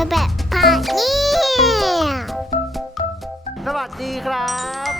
อแบบพาเนี่ยสวัสดีครับ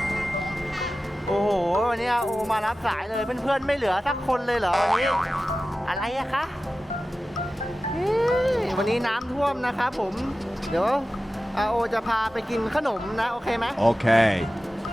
โอ้โห วันนี้อาโอมารับสายเลยเพื่อนๆไม่เหลือสักคนเลยเหรอวันนี้ อะไรอะคะเฮ้ยวันนี้น้ำท่วมนะครับผม เดี๋ยวอาโอจะพาไปกินขนมนะ โอเคไหม Okay.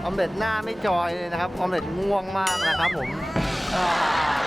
ออมเล็ตหน้าไม่จอยเลยนะครับ ออมเล็ตง่วงมากนะครับผมอ่า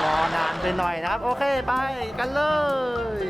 รอนานไปหน่อยนะครับ โอเค ไปกันเลย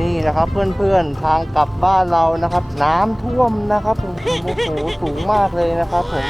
นี่นะครับเพื่อนๆทางกลับบ้านเรานะครับ น้ำท่วมนะครับผมโอ้โหสูงมากเลยนะครับ ผม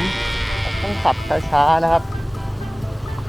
ต้องขับช้าๆนะครับ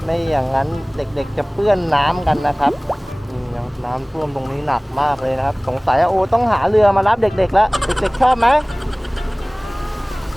ไม่อย่างนั้นเด็กๆจะเปื้อนน้ำกันนะครับนี่น้ำท่วมตรงนี้หนักมากเลยนะครับ สงสัยอาโอต้องหาเรือมารับเด็กๆแล้วเด็กๆชอบไหม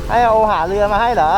ให้อาโอหาเรือมาให้เหรอ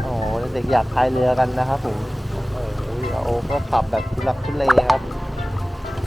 โอ้เด็กๆอยากพายเรือกันนะครับผม ก็ขับแบบทุลักทุเลครับ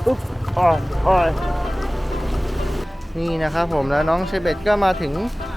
อุ๊บอ้อยอ้อยนี่นะครับผมแล้วน้องเชเบตก็มาถึง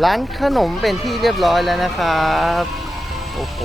ร้านขนมเป็นที่เรียบร้อยแล้วนะครับโอ้โห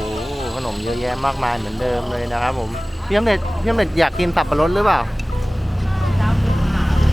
ขนมเยอะแยะมากมายเหมือนเดิมเลยนะครับผมพี่อมเด็ดพี่อมเด็ดอยากกินสับปะรดหรือเปล่า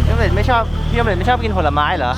พี่อมเด็ดไม่ชอบพี่อมเด็ดไม่ชอบกินผลไม้เหรอ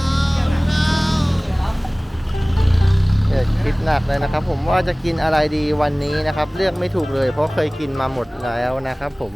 เดี๋ยวคิดหนักเลยนะครับ ผมว่าจะกินอะไรดีวันนี้นะครับ เลือกไม่ถูกเลย เพราะเคยกินมาหมดแล้วนะครับผม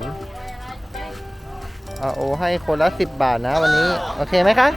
เอาโอให้คนละสิบบาทนะวันนี้ โอเคไหมคะ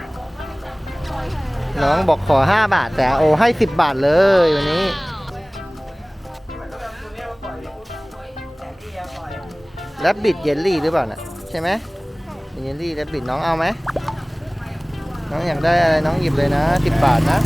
น้องบอกขอ 5 บาท แต่โอให้ 10 บาทเลยวันนี้ แรบบิดเยลลี่หรือเปล่าน่ะใช่ไหมเยลลี่แรบบิดน้องเอาไหม น้องอยากได้อะไรน้องหยิบเลยนะสิบบาทนะ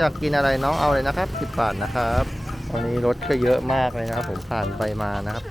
อยากกินอะไรน้องเอาเลยนะครับสิบบาทนะครับวันนี้รถก็เยอะมากเลยนะครับ ผมผ่านไปมานะครับ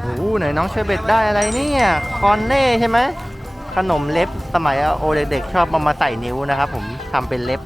โอ้โหไหนน้องเชอร์เบตได้อะไรเนี่ยคอนเน่ใช่ไหมขนมเล็บสมัยโอเด็กๆชอบมามาใส่นิ้วนะครับ ผมทำเป็นเล็บ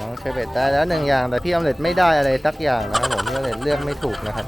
น้องเชเบตได้แล้วหนึ่งอย่างแต่พี่ออมเล็ตไม่ได้อะไรสักอย่างนะครับผมพี่ออมเล็ตเลือกไม่ถูกนะครับ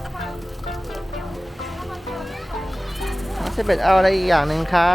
น้องเชเบตเอาอะไรอีกอย่างหนึ่งคะ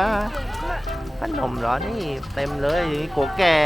ขนมเหรอนี่เต็มเลยมีโกแก่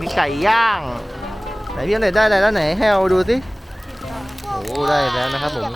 มีไก่ย่าง ไหนพี่ออมเล็ตได้อะไรแล้วไหนให้เอาดูสิโอ้ได้แล้วนะครับผม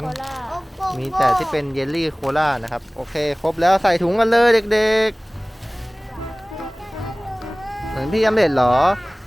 มีแต่ที่เป็นเยลลี่โคลานะครับ โอเค ครบแล้วใส่ถุงกันเลยเด็กๆ เหมือนพี่ออมเล็ตเหรอ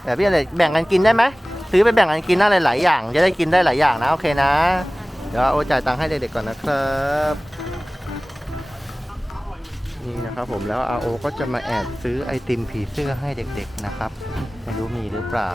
แต่พี่อะไรแบ่งกันกินได้ไหมซื้อไปแบ่งกันกินน่าหลายๆอย่าง จะได้กินได้หลายอย่างนะ โอเคนะ เดี๋ยวโอจ่ายตังค์ให้เด็กๆก่อนนะครับ นี่นะครับผมแล้วอาโอก็จะมาแอบซื้อไอติมผีเสื้อให้เด็กๆนะครับ ไม่รู้มีหรือเปล่า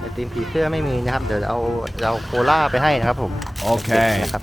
ไอติมผีเสื้อไม่มีนะครับ เดี๋ยวเอาเราโคล่าไปให้นะครับผมโอเคด็กๆนะครับ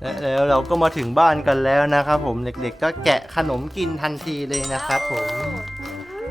และแล้วเราก็มาถึงบ้านกันแล้วนะครับผมเด็กๆ ก็แกะขนมกินทันทีเลยนะครับผม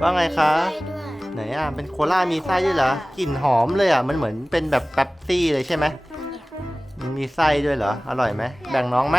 ว่าไงคะไหนอะเป็นโคลามีไส้ด้วยเหรอกลิ่นหอมเลยอะมันเหมือนเป็นแบบแป๊บซี่เลยใช่ไหม มันมีไส้ด้วยเหรอ อร่อยไหม แบ่งน้องไหม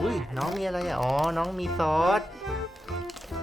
อุ้ยน้องมีอะไรอะ อ๋อ น้องมีซอส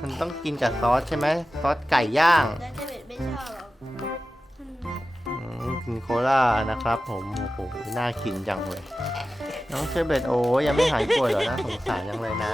มันต้องกินกับซอสใช่ไหม ซอสไก่ย่างแล้วเชเบตไม่ชอบหรอกอืมกินโคลานะครับ ผม โอ้โห น่ากินจังเลย น้องเชอร์เบตโอ้ยังไม่หายป่วยเหรอนะสงสารจังเลยนะ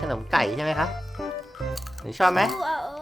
ขนมไก่ใช่ไหมคะหนูชอบไหมอู้เอาเอา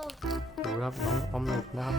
ดูครับน้องออมเล็ตนะครับ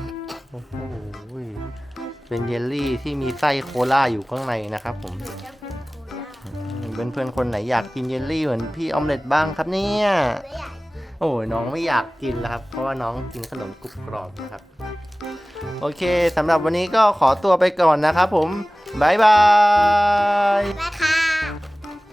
โอ้โห เป็นเยลลี่ที่มีไส้โคลาอยู่ข้างในนะครับผมชอบกินโคลาเพื่อนๆคนไหนอยากกินเยลลี่เหมือนพี่ออมเล็ตบ้างครับเนี่ยไม่อยากโอ้ยน้องไม่อยากกินแล้วครับ เพราะว่าน้องกินขนมกรุบกรอบนะครับ โอเคสำหรับวันนี้ก็ขอตัวไปก่อนนะครับผมบายบายแม่ค่ะ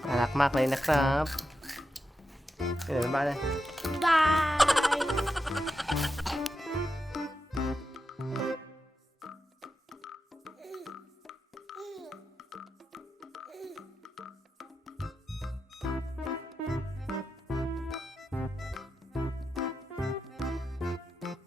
น่ารักมากเลยนะครับเดี๋ยวบ๊ายบายเลยบาย